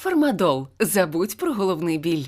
Фармадол. Забудь про головний біль.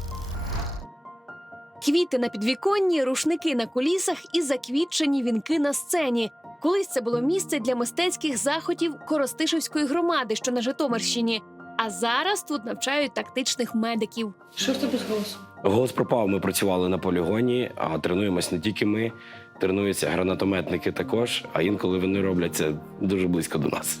Квіти на підвіконні, рушники на кулісах і заквітчені вінки на сцені. Колись це було місце для мистецьких заходів Коростишівської громади, що на Житомирщині. А зараз тут навчають тактичних медиків. Що в тебе з голосом? Голос пропав. Ми працювали на полігоні, а тренуємось не тільки ми, тренуються гранатометники також, а інколи вони роблять це дуже близько до нас.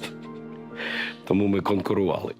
Тому ми конкурували.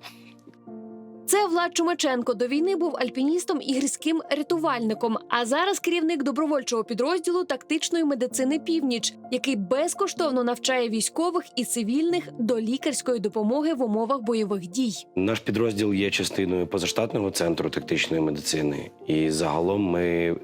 Це Влад Чумаченко до війни був альпіністом і гірським рятувальником. А зараз керівник добровольчого підрозділу тактичної медицини Північ, який безкоштовно навчає військових і цивільних до лікарської допомоги в умовах бойових дій. Наш підрозділ є частиною позаштатного центру тактичної медицини, і загалом ми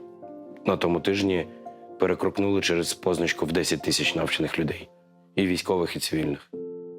на тому тижні перекрокнули через позначку в 10 тисяч навчених людей, і військових, і цивільних.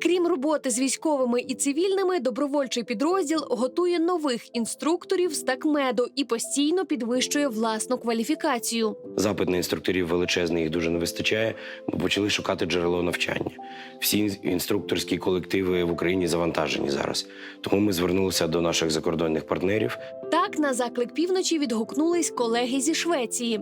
Крім роботи з військовими і цивільними, добровольчий підрозділ готує нових інструкторів з такмеду і постійно підвищує власну кваліфікацію. Запит на інструкторів величезний, їх дуже не вистачає. Ми почали шукати джерело навчання. Всі інструкторські колективи в Україні завантажені зараз. Тому ми звернулися до наших закордонних партнерів. Так на заклик півночі відгукнулись колеги зі Швеції.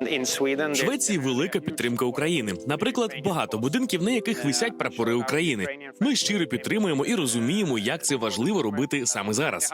В Швеції велика підтримка України. Наприклад, багато будинків, на яких висять прапори України. Ми щиро підтримуємо і розуміємо, як це важливо робити саме зараз.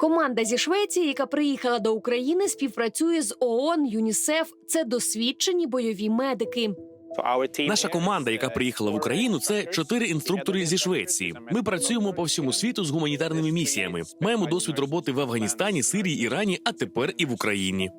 Команда зі Швеції, яка приїхала до України, співпрацює з ООН, ЮНІСЕФ. Це досвідчені бойові медики. Наша команда, яка приїхала в Україну, це чотири інструктори зі Швеції. Ми працюємо по всьому світу з гуманітарними місіями. Маємо досвід роботи в Афганістані, Сирії, Ірані, а тепер і в Україні.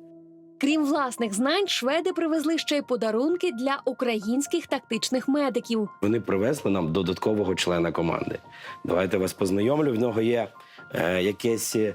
Крім власних знань, шведи привезли ще й подарунки для українських тактичних медиків. Вони привезли нам додаткового члена команди. Давайте вас познайомлю. В нього є е, якесь е,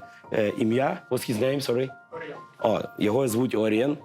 ім'я. What's his? О, його звуть Орієн.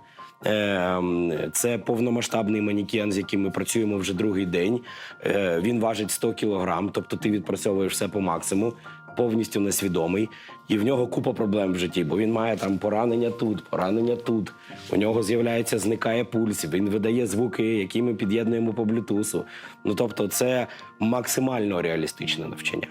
Е, Це повномасштабний манікен, з яким ми працюємо вже другий день. Е, Він важить 100 кілограм, тобто ти відпрацьовуєш все по максимуму, повністю несвідомий. І в нього купа проблем в житті, бо він має там поранення тут, поранення тут. У нього з'являється, зникає пульс, він видає звуки, які ми під'єднуємо по блютусу. Ну тобто, це максимально реалістичне навчання.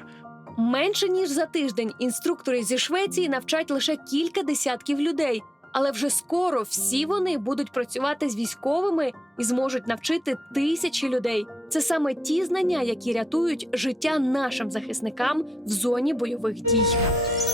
Менше ніж за тиждень інструктори зі Швеції навчать лише кілька десятків людей. Але вже скоро всі вони будуть працювати з військовими і зможуть навчити тисячі людей. Це саме ті знання, які рятують життя нашим захисникам в зоні бойових дій.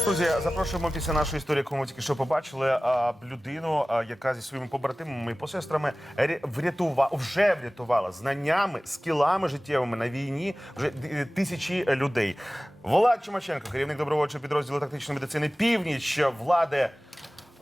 Друзі, запрошуємо після нашої історії, яку тільки що побачили, людину, яка зі своїми побратимами і посестрами ря- врятува, вже врятувала знаннями, скілами життєвими на війні вже тисячі людей. Влад Чумаченко, керівник добровольчого підрозділу тактичної медицини Північ, влади.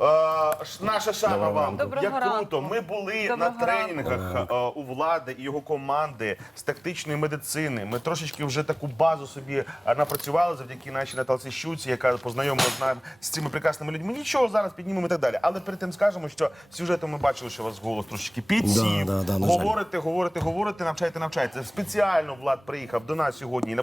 Е, ш- наша шана вам. Доброго як ранку. круто. Ми були Доброго на тренінгах е, у влади і його команди з тактичної медицини. Ми трошечки вже таку базу собі е, напрацювали завдяки нашій Наталці Щуці, яка познайомила з нами з цими прекрасними людьми. Нічого зараз піднімемо і так далі. Але перед тим скажемо, що сюжетом ми бачили, що у вас голос трошечки підсів. Да, да, да, на жаль. говорите, говорите, говорите, навчайте, навчайте. Спеціально Влад приїхав до нас сьогодні на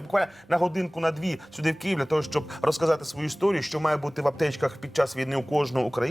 буквально на годинку на дві сюди в Київ для того, щоб розказати свою історію, що має бути в аптечках під час війни у кожного українця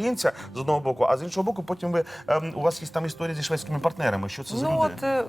з одного боку, а з іншого боку, потім ви ем, у вас є там історія зі шведськими партнерами. Що це за Ну люди? от е,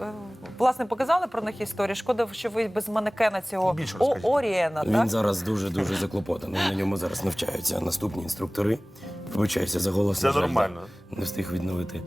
власне показали про них історію. Шкода, що ви без манекена цього Більше О, розкажіть. Орієна. Він Так? зараз дуже дуже заклопотаний. На ньому зараз навчаються наступні інструктори. Вибачаюся за голос. Це на жаль, нормально. Не встиг відновити.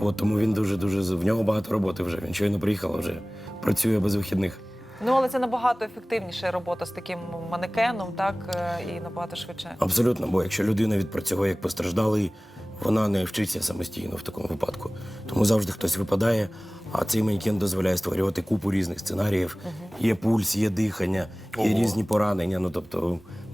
От тому він дуже дуже в нього багато роботи вже. Він щойно приїхав, вже працює без вихідних. Ну але це набагато ефективніша робота з таким манекеном, так е, і набагато швидше. Абсолютно, бо якщо людина відпрацьовує як постраждалий, вона не вчиться самостійно в такому випадку. Тому завжди хтось випадає, а цей манекен дозволяє створювати купу різних сценаріїв. Є пульс, є дихання, є Ого. різні поранення. Ну тобто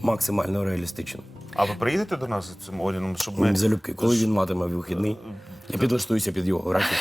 максимально реалістично. А ви приїдете до нас з цим Оріном, щоб ми Залюбки, коли він матиме вихідний, я підлаштуюся під його графік.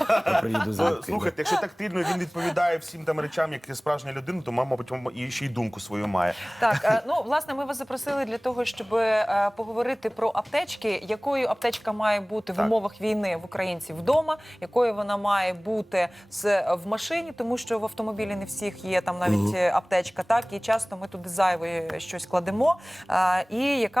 Я приїду Ну. Слухайте, якщо так тильно він відповідає всім там речам, як справжня людина, то мабуть, і ще й думку свою має. Так, е, ну власне, ми вас запросили для того, щоб е, поговорити про аптечки. Якою аптечка має бути в Так. умовах війни в українців вдома, якою вона має бути з в машині, тому що в автомобілі не всіх є там навіть е, аптечка. Так і часто ми туди зайве щось кладемо. Е, І яка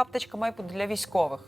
аптечка має бути для військових?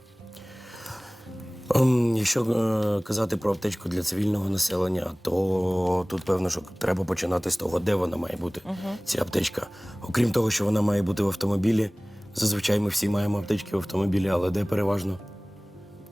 Ем, Якщо е, казати про аптечку для цивільного населення, то тут певно, що треба починати з того, де вона має бути, ця аптечка. Окрім того, що вона має бути в автомобілі. Зазвичай ми всі маємо аптечки в автомобілі, але де переважно?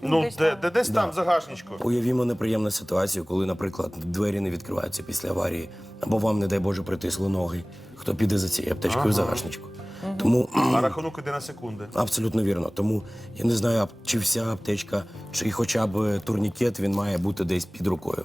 Ну, десь де, де, десь там, в загашничку. Уявімо неприємну ситуацію, коли, наприклад, двері не відкриваються після аварії, або вам, не дай Боже, притисло ноги. Хто піде за цією аптечкою в загашничку? Тому А рахунок іде на секунди. Абсолютно вірно. Тому я не знаю, ап- чи вся аптечка, чи хоча б турнікет він має бути десь під рукою.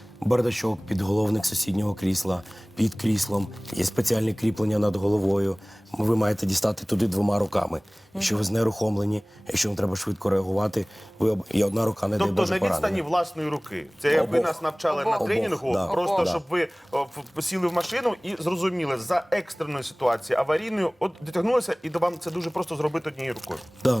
Бардачок, підголовник сусіднього крісла, під кріслом, є спеціальне кріплення над головою. Ви маєте дістати туди двома руками. Якщо ви знерухомлені, якщо вам треба швидко реагувати, ви об... і одна рука не Тобто Боже на відстані поранена. власної руки. Це як ви нас навчали на Обох, тренінгу, да. просто Обох. щоб ви о, в- посіли в машину і зрозуміли за екстреної ситуації, аварійною, от дотягнулися, і до вам це дуже просто зробити однією рукою. Да,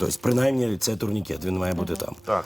тобто, принаймні, це турнікет, він має бути там. Так.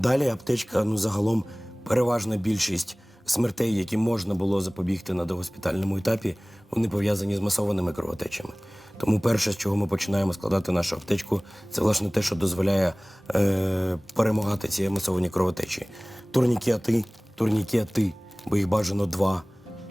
Далі аптечка, ну загалом, переважна більшість смертей, які можна було запобігти на догоспітальному етапі, вони пов'язані з масованими кровотечами. Тому перше, з чого ми починаємо складати нашу аптечку, це власне те, що дозволяє е, перемагати ці масовані кровотечі. Турнікети, турнікети, бо їх бажано два.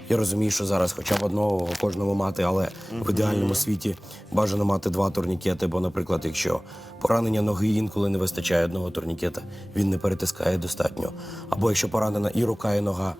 Я розумію, що зараз хоча б одного кожного мати, але в ідеальному світі бажано мати два турнікети. Бо, наприклад, якщо поранення ноги інколи не вистачає одного турнікета, він не перетискає достатньо. Або якщо поранена і рука, і нога,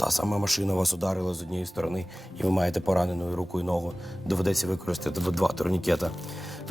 та сама машина вас ударила з однієї сторони, і ви маєте поранену руку і ногу, доведеться використати два турнікета.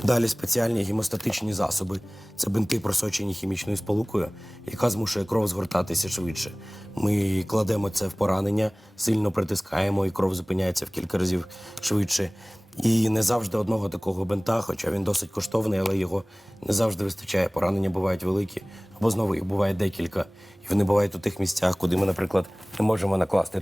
Далі спеціальні гемостатичні засоби. Це бинти, просочені хімічною сполукою, яка змушує кров згортатися швидше. Ми кладемо це в поранення, сильно притискаємо, і кров зупиняється в кілька разів швидше. І не завжди одного такого бинта, хоча він досить коштовний, але його не завжди вистачає. Поранення бувають великі, або знову їх буває декілька. І вони бувають у тих місцях, куди ми, наприклад, не можемо накласти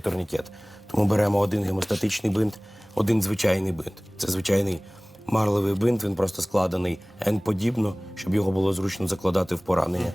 турнікет. Тому беремо один гемостатичний бинт, один звичайний бинт. Це звичайний марлевий бинт, він просто складений Н-подібно, щоб його було зручно закладати в поранення.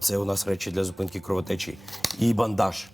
Це у нас речі для зупинки кровотечі. І бандаж.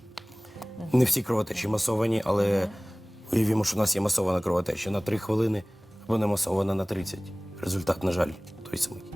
Не всі кровотечі масовані, але уявімо, що у нас є масована кровотеча на 3 хвилини або не масована на 30. Результат, на жаль, той самий.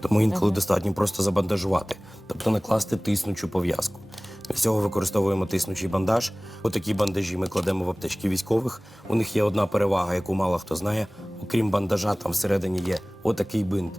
Тому інколи достатньо просто забандажувати, тобто накласти тиснучу пов'язку. Для цього використовуємо тиснучий бандаж. Отакі бандажі ми кладемо в аптечки військових. У них є одна перевага, яку мало хто знає. Окрім бандажа, там всередині є отакий бинт.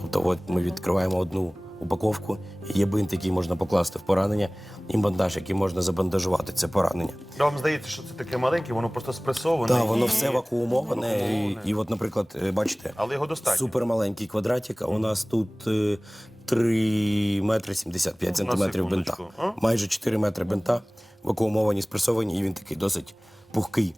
Тобто, от ми відкриваємо одну упаковку, є бинт, який можна покласти в поранення, і бандаж, який можна забандажувати це поранення. Вам здається, що це таке маленьке, воно просто спресоване. Так, воно і- все вакуумоване. І, і от, наприклад, е, бачите, Але його достатньо. супермаленький квадратик, а у нас тут е, 3 метри 75 сантиметрів бинта. а? Майже 4 метри бинта, вакуумовані, спресовані, і він такий досить пухкий.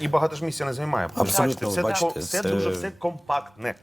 І багато ж місця не займає. Абсолютно, все, бачите, все це- дуже все компактне.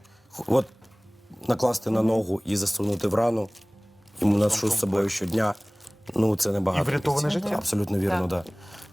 От накласти на ногу і засунути в рану, і ношу з собою щодня. Ну, це не багато. І врятоване життя. Абсолютно вірно, Так. Да.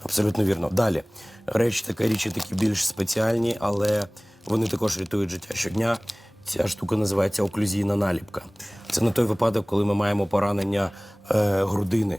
Абсолютно вірно. Далі. Речі така річі такі більш спеціальні, але вони також рятують життя щодня. Ця штука називається оклюзійна наліпка. Це на той випадок, коли ми маємо поранення е, грудини,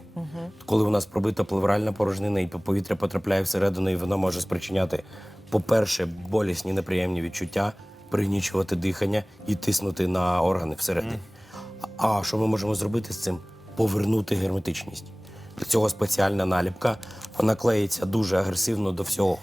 коли у нас пробита плевральна порожнина і повітря потрапляє всередину, і воно може спричиняти, по-перше, болісні неприємні відчуття, пригнічувати дихання і тиснути на органи всередині. А що ми можемо зробити з цим? Повернути герметичність. Для цього спеціальна наліпка. Вона клеїться дуже агресивно до всього.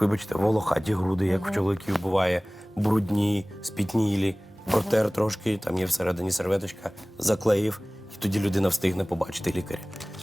Вибачте, волохаті груди, як в чоловіків буває, брудні, спітнілі, протер трошки, там є всередині серветочка, заклеїв, і тоді людина встигне побачити лікаря.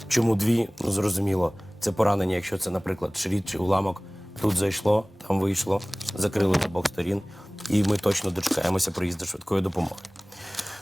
Чому дві? Ну зрозуміло, це поранення, якщо це, наприклад, шрід чи уламок. Тут зайшло, там вийшло, закрили з обох сторін, і ми точно дочекаємося приїзду швидкої допомоги.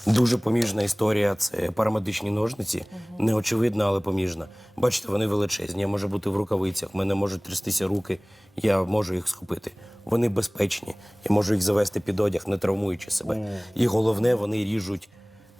Дуже поміжна історія це парамедичні ножниці. Неочевидна, але поміжна. Бачите, вони величезні. Я можу бути в рукавицях, в мене можуть трястися руки, я можу їх схопити. Вони безпечні. Я можу їх завести під одяг, не травмуючи себе. І головне, вони ріжуть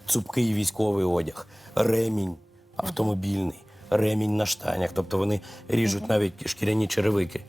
цупкий військовий одяг, ремінь автомобільний, ремінь на штанях. Тобто вони ріжуть навіть шкіряні черевики.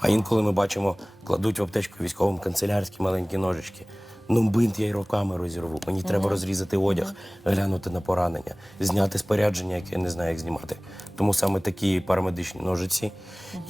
А інколи ми бачимо, кладуть в аптечку військовим канцелярські маленькі ножички. Ну, бинт я й руками розірву. Мені треба розрізати одяг, глянути на поранення, зняти спорядження, яке я не знаю, як знімати. Тому саме такі парамедичні ножиці.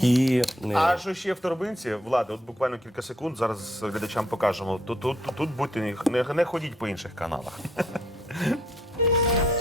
І е, А що ще в торбинці, Влада, от буквально кілька секунд, зараз глядачам покажемо. Тут, тут, тут будьте, не, не ходіть по інших каналах.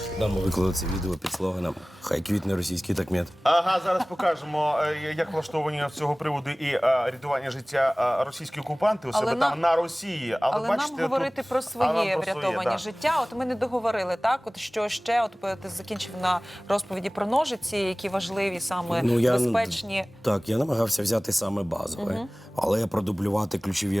Да, ми виклали це відео під слоганом Хай квітне російський такмет. Ага, зараз покажемо, е, як влаштовані з цього приводу і е, рятування життя е, російські окупанти у Але себе нам- там на Росії. Але, Але бачите, нам говорити тут- про А, своє нам про врятовані своє, да. життя. От ми не договорили, так? От що ще, от е, ти закінчив на розповіді про ножиці, які важливі, саме Ну, я- безпечні. Так, я намагався взяти саме базове, але продублювати ключові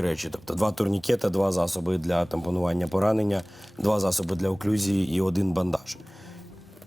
речі. Тобто два турнікети, два засоби для тампонування поранення, два засоби для оклюзії і один бандаж.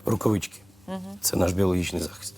Рукавички це наш біологічний захист.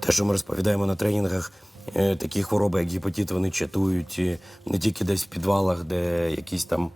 Те, що ми розповідаємо на тренінгах, е, такі хвороби, як гепатит, вони чатують е, не тільки десь в підвалах, де якісь там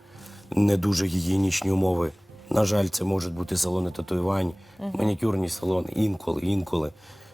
не дуже гігієнічні умови. На жаль, це можуть бути салони татуювань, манікюрні салони, інколи, інколи.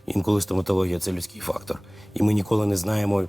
Інколи стоматологія це людський фактор. І ми ніколи не знаємо,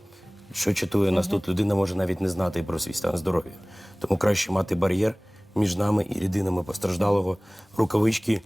що чатує нас тут. Людина може навіть не знати про свій стан здоров'я. Тому краще мати бар'єр між нами і рідинами постраждалого. Рукавички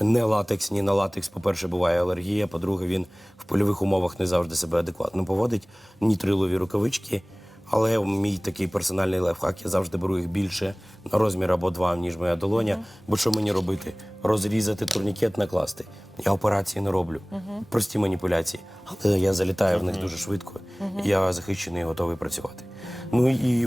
не латексні. На латекс, по-перше, буває алергія. По-друге, він в польових умовах не завжди себе адекватно поводить. Нітрилові рукавички. Але мій такий персональний лайфхак, я завжди беру їх більше на розмір або два, ніж моя долоня. Бо що мені робити? Розрізати турнікет, накласти. Я операції не роблю. Прості маніпуляції. Але я залітаю в них дуже швидко. І я захищений і готовий працювати. Ну і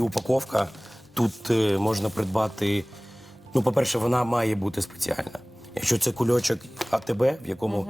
упаковка. Тут е, можна придбати Ну, по-перше, вона має бути спеціальна. Якщо це кульочок АТБ, в якому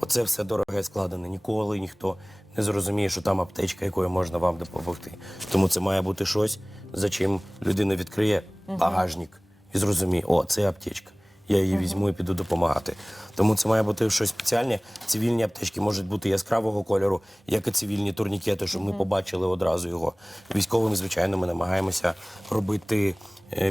оце все дороге складене, ніколи ніхто не зрозуміє, що там аптечка, якою можна вам допомогти. Тому це має бути щось, за чим людина відкриє багажник і зрозуміє, о, це аптечка. Я її візьму і піду допомагати. Тому це має бути щось спеціальне. Цивільні аптечки можуть бути яскравого кольору, як і цивільні турнікети, щоб ми побачили одразу його. Військовим, звичайно, ми намагаємося робити е,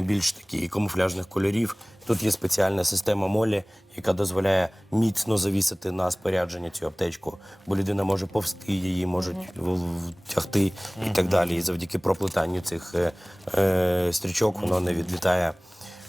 більш такі камуфляжних кольорів. Тут є спеціальна система молі, яка дозволяє міцно завісити на спорядження цю аптечку, бо людина може повсти її, можуть втягти і так далі. І завдяки проплетанню цих е, е, стрічок воно не відлітає.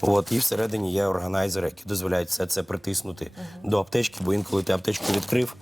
От, і всередині є органайзери, які дозволяють все це притиснути до аптечки, бо інколи ти аптечку відкрив,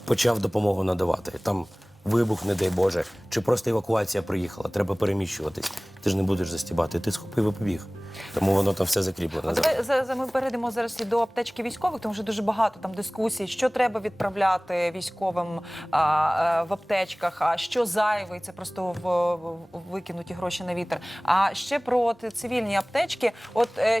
почав допомогу надавати. Там вибух, не дай Боже, чи просто евакуація приїхала, треба переміщуватись. Ти ж не будеш застібати, ти схопив і побіг. Тому воно там все закріплено. Давай за, за ми перейдемо зараз і до аптечки військових, тому що дуже багато там дискусій, що треба відправляти військовим а, а, в аптечках, а що зайвий, це просто в, в- викинуті гроші на вітер. А ще про от, цивільні аптечки. От е,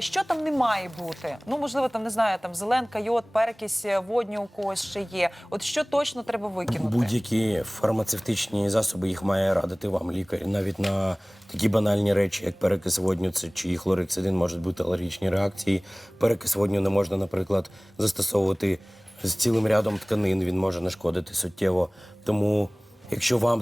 що там не має бути? Ну можливо, там не знаю, там зеленка, йод, перекись, е, водні у когось ще є. От що точно треба викинути? Будь-які фармацевтичні засоби їх має радити вам лікар. Навіть на такі банальні речі, як перекис водню це чи хлорексидин, можуть бути алергічні реакції. Перекис водню не можна, наприклад, застосовувати з цілим рядом тканин. Він може нашкодити суттєво. Тому, якщо вам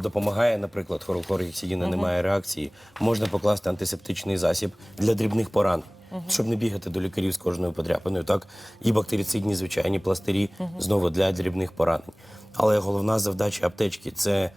допомагає, наприклад, хлорексидина немає реакції, можна покласти антисептичний засіб для дрібних поран. Щоб не бігати до лікарів з кожною подряпиною, так і бактерицидні звичайні пластирі знову для дрібних поранень. Але головна завдача аптечки це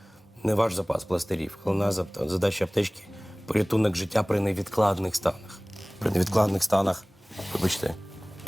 не ваш запас пластирів. Головна зав- задача аптечки порятунок життя при невідкладних станах. При невідкладних станах, вибачте,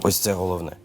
ось це головне.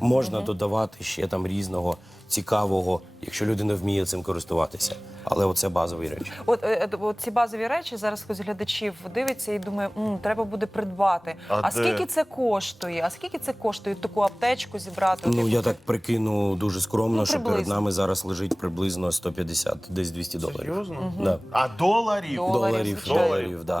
Можна додавати ще там різного цікавого, якщо людина вміє цим користуватися. Але оце базові речі. От, е, е, от ці базові речі зараз хтось з глядачів дивиться і думає, «М, треба буде придбати. А А, де? скільки це коштує? А скільки це коштує таку аптечку зібрати? От Ну яку я ти- так прикину дуже скромно, Ну, що перед приблизно. нами зараз лежить приблизно 150, десь 200 доларів. Серйозно? Да. А доларів? Доларів, доларів, звичайно. доларів, да.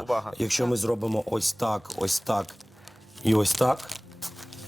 Увага. Якщо ми зробимо ось так, ось так і ось так,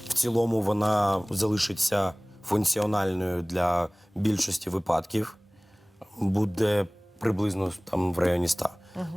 в цілому вона залишиться функціональною для більшості випадків. Буде приблизно там в районі 100.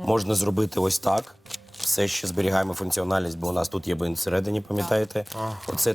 Можна зробити ось так. Все ще зберігаємо функціональність, бо у нас тут є бин всередині, пам'ятаєте? Оце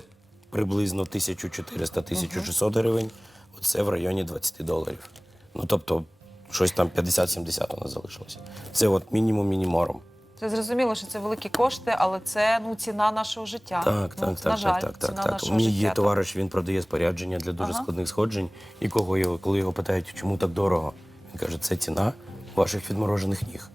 приблизно 1400-1600 гривень. Оце в районі 20 доларів. Ну тобто, щось там 50-70 у нас залишилося. Це от мінімум мінімором. Це зрозуміло, що це великі кошти, але це ну ціна нашого життя. Так, ну, так, на так, жаль, так, так, ціна так, так. Мій є товариш він продає спорядження для дуже Ага. складних сходжень. І кого його, коли його питають, чому так дорого, він каже, це ціна ваших відморожених ніг.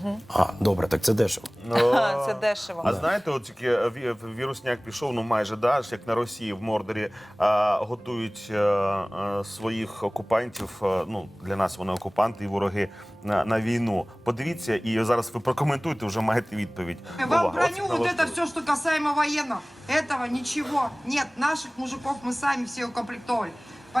А, добре, так це дешево. Ну, Це дешево. А знаєте, от тільки ві- вірусняк пішов, ну майже да, ж як на Росії в Мордорі а, готують е, е, своїх окупантів. е, ну для нас вони окупанти і вороги на, на війну. Подивіться, і зараз ви прокоментуйте, вже маєте відповідь. Вам Вова, броню, от вот налаштуй. это все, что касаемо военного, этого ничего. Нет, наших мужиков мы сами все укомплектовали. По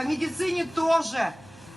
медицине тоже.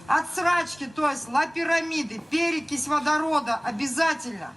От срачки, то есть лапирамиды, перекись водорода обязательно.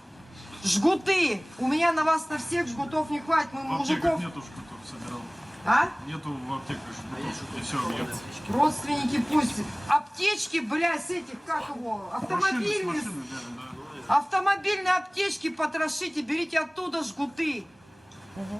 Жгуты. У меня на вас на всех жгутов не хватит. Мы В мужиков... нету шкутов, собирал. А? Нету в аптеках шкутов, все, нет. Родственники пусть. Аптечки, блядь, с этих, как его, Машины, автомобильные, машины, да, да. автомобильные аптечки потрошите, берите оттуда жгуты.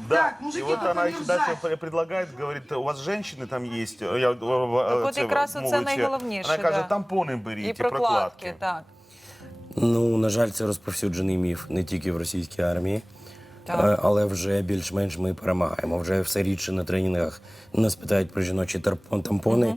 Да. Так, и мужики, вот только она не еще дальше пре- предлагает, говорит, у вас женщины там есть. Я, так от якраз оце найголовніше, Вона каже, да. тампони беріть І прокладки, так. Ну, на жаль, це розповсюджений міф не тільки в російській армії, Так. е, але вже більш-менш ми перемагаємо. Вже все рідше на тренінгах нас питають про жіночі тарпон- тампони.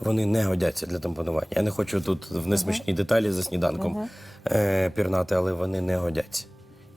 Вони не годяться для тампонування. Я не хочу тут в несмішні деталі за сніданком е, пірнати, але вони не годяться.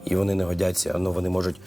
І вони не годяться, ну вони можуть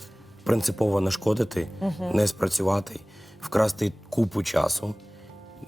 принципово нашкодити, не спрацювати, вкрасти купу часу.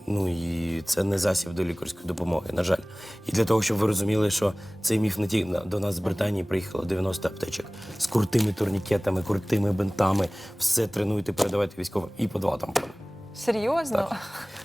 Ну і це не засіб до лікарської допомоги, на жаль. І для того, щоб ви розуміли, що цей міф не ті до нас з Британії приїхало 90 аптечок з крутими турнікетами, крутими бинтами. Все тренуйте, передавайте військовим і по два тампони. Серйозно? Так.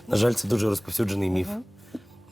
На жаль, це дуже розповсюджений міф.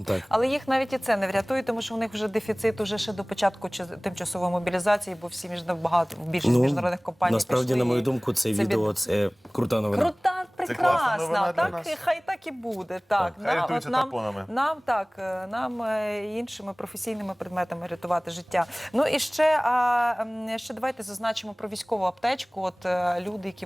Так. Але їх навіть і це не врятує, тому що у них вже дефіцит уже ще до початку тимчасової мобілізації, бо всі міжнабагато в більшість міжнародних компаній. Ну, насправді, пішли на мою думку, це це відео це крута новина. Крута, прекрасна. Так, хай так і буде. Так, Так, хай Нам- от нам, нам так, е, нам е, іншими професійними предметами рятувати життя. Ну і ще, а, ще давайте зазначимо про військову аптечку. От е, люди, які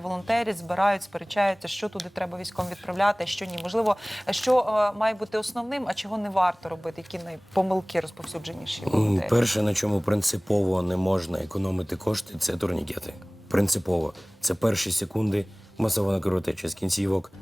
волонтерять, збирають, сперечаються, що туди треба військовим відправляти, що ні. Можливо, що е, має бути основним, а чого не варто робити, які найпомилки розповсюдженіші М, волонтерів. Перше, на чому принципово не можна економити кошти, це турнікети. Принципово. Це перші секунди масована кровотеча з кінцівок.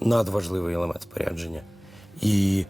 Надважливий елемент спорядження. І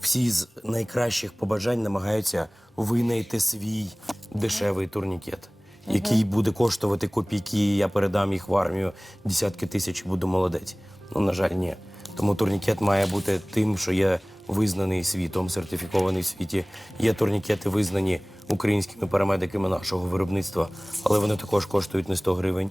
всі з найкращих побажань намагаються винайти свій дешевий турнікет, який буде коштувати копійки. Я передам їх в армію десятки тисяч і буду молодець. Ну, на жаль, ні. Тому турнікет має бути тим, що є визнаний світом, сертифікований в світі. Є турнікети, визнані українськими парамедиками нашого виробництва, але вони також коштують не 100 гривень.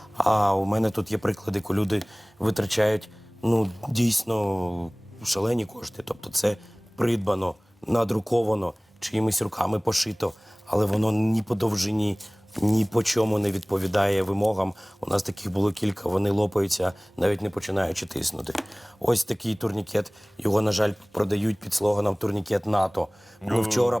А у мене тут є приклади, коли люди витрачають ну дійсно шалені кошти. Тобто, це придбано, надруковано, чиїмись руками пошито, але воно ні по довжині, ні по чому не відповідає вимогам. У нас таких було кілька, вони лопаються, навіть не починаючи тиснути. Ось такий турнікет. Його, на жаль, продають під слоганом турнікет НАТО. Ми вчора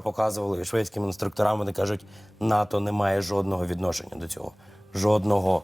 показували шведським інструкторам. Вони кажуть, НАТО не має жодного відношення до цього. Жодного.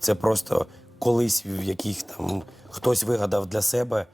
Це просто колись в яких там хтось вигадав для себе,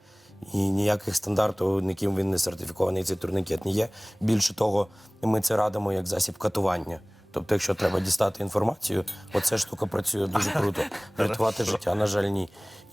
і ніяких стандартів, ніким він не сертифікований, цей турнікет не є. Більше того, ми це радимо як засіб катування. Тобто, якщо треба дістати інформацію, оця штука працює дуже круто. Рятувати життя, на жаль, ні.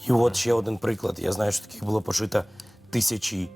І от ще один приклад. Я знаю, що таких було пошито тисячі.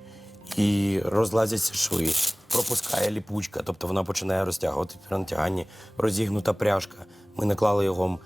І розлазяться шви, пропускає ліпучка, тобто вона починає розтягувати при натяганні, розігнута пряжка. Ми наклали його,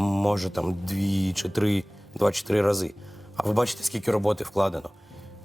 може, там дві чи три, два чи три рази. А ви бачите, скільки роботи вкладено.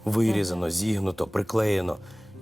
Вирізано, зігнуто, приклеєно.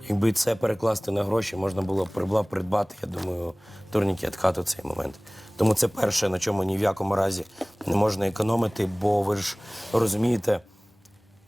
Якби це перекласти на гроші, можна було б придбати, я думаю, турнікет хату цей момент. Тому це перше, на чому ні в якому разі не можна економити, бо ви ж розумієте,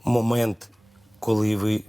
момент, коли ви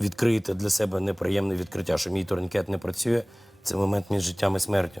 відкриєте для себе неприємне відкриття, що мій турнікет не працює, це момент між життям і смертю.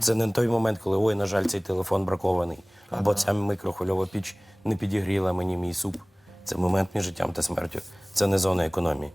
Це не той момент, коли ой, на жаль, цей телефон бракований, або ця микрохвильова піч не підігріла мені мій суп. Це момент між життям та смертю. Це не зона економії.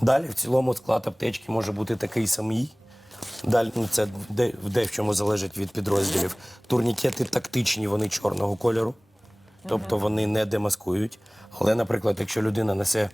Далі, в цілому, склад аптечки може бути такий самий. Далі ну, це де, де в чому залежить від підрозділів. Турнікети тактичні, вони чорного кольору, тобто вони не демаскують. Але, наприклад, якщо людина несе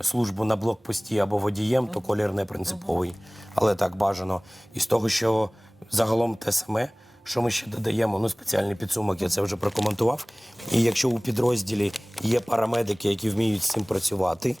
службу на блокпості або водієм, то колір не принциповий. Але так бажано. І з того, що загалом те саме, що ми ще додаємо, ну спеціальний підсумок, я це вже прокоментував. І якщо у підрозділі є парамедики, які вміють з цим працювати,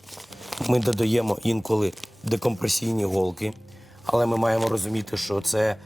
ми додаємо інколи декомпресійні голки. Але ми маємо розуміти, що це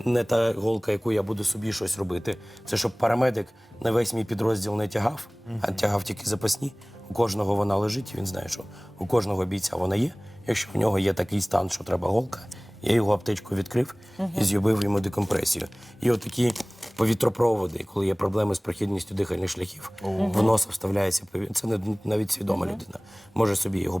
не та голка, яку я буду собі щось робити. Це щоб парамедик на весь мій підрозділ не тягав, а тягав тільки запасні. У кожного вона лежить, і він знає, що у кожного бійця вона є. Якщо в нього є такий стан, що треба голка, я його аптечку відкрив і зробив йому декомпресію. І отакі повітропроводи, коли є проблеми з прохідністю дихальних шляхів, в нос вставляється пові- Це не навіть свідома людина. Може собі його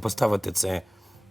поставити. Це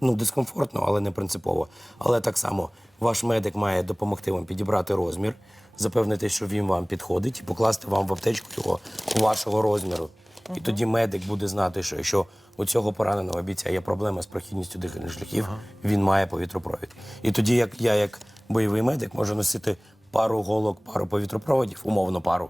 ну дискомфортно, але не принципово. Але так само ваш медик має допомогти вам підібрати розмір, запевнити, що він вам підходить, і покласти вам в аптечку його вашого розміру. І тоді медик буде знати, що якщо у цього пораненого бійця є проблема з прохідністю дихальних шляхів, він має повітропровід. І тоді, як я, як бойовий медик, можу носити пару голок, пару повітропроводів, умовно пару,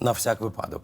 на всяк випадок.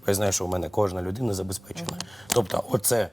Бо я знаю, що в мене кожна людина забезпечена. Тобто, оце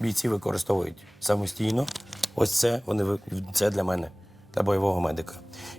бійці використовують самостійно. Ось це вони це для мене, для бойового медика.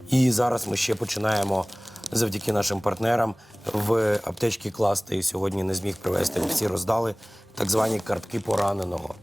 І зараз ми ще починаємо завдяки нашим партнерам в аптечки класти. І сьогодні не зміг привезти. Всі роздали так звані картки пораненого.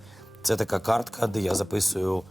Це така картка, де я записую.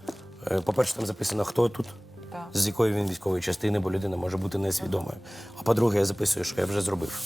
е, По-перше, там записано, хто тут, Так. з якої він військової частини, бо людина може бути несвідомою. А по-друге, я записую, що я вже зробив.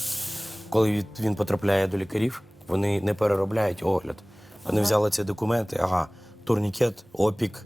Коли він потрапляє до лікарів, вони не переробляють огляд. Вони взяли ці документи, ага, турнікет, опік,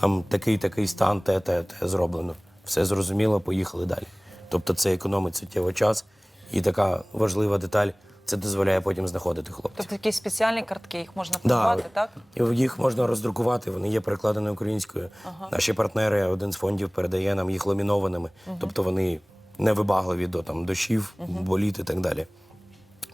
там такий такий стан, те, те, те зроблено. Все зрозуміло, поїхали далі. Тобто це економить суттєво час. І така важлива деталь це дозволяє потім знаходити хлопців. Тобто якісь спеціальні картки, їх можна Да. так? Їх можна роздрукувати, вони є перекладені українською. Наші партнери, один з фондів передає нам їх ламінованими. Тобто вони не вибагливі до там, дощів, боліт і так далі.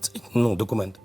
Це ну, документ.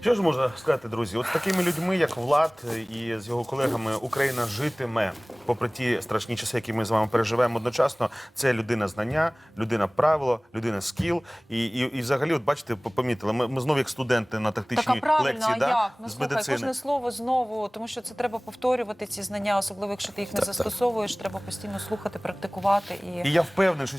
Що ж можна сказати, друзі? От з такими людьми, як Влад і з його колегами, Україна житиме, попри ті страшні часи, які ми з вами переживемо одночасно. Це людина знання, людина правило, людина скіл. І, і, і взагалі, от бачите, помітили, ми, ми знову як студенти на тактичній Так, а правильно, лекції а да, як? Ну з слухай, медицини. кожне слово знову, тому що це треба повторювати ці знання, особливо якщо ти їх не Так, так. застосовуєш, треба постійно слухати, практикувати і. І я впевнений, що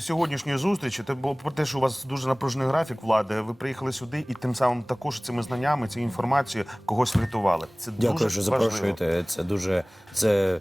сьогоднішньої зустрічі, було про те, що у вас дуже напружений графік влади. Ви приїхали сюди і тим самим також цими знаннями, цією інформацією когось врятували. Це Дякую, що важливо. запрошуєте. Це дуже це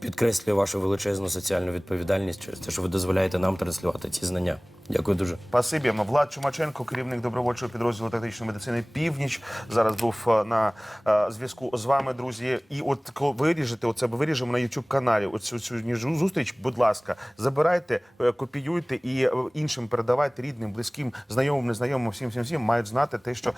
підкреслює вашу величезну соціальну відповідальність через те, що ви дозволяєте нам транслювати ці знання. Дякую дуже. Спасибі. Влад Чумаченко, керівник добровольчого підрозділу тактичної медицини Північ. Зараз був е, на е, зв'язку з вами, друзі. І от виріжете, оце виріжемо на youtube каналі. Оцю цю ніжну зустріч, будь ласка, забирайте, е, копіюйте і іншим передавайте рідним, близьким, знайомим, незнайомим, всім, всім, всім мають знати те, що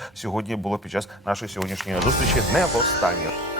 сьогодні було під час нашої сьогоднішньої зустрічі. Не востаннє.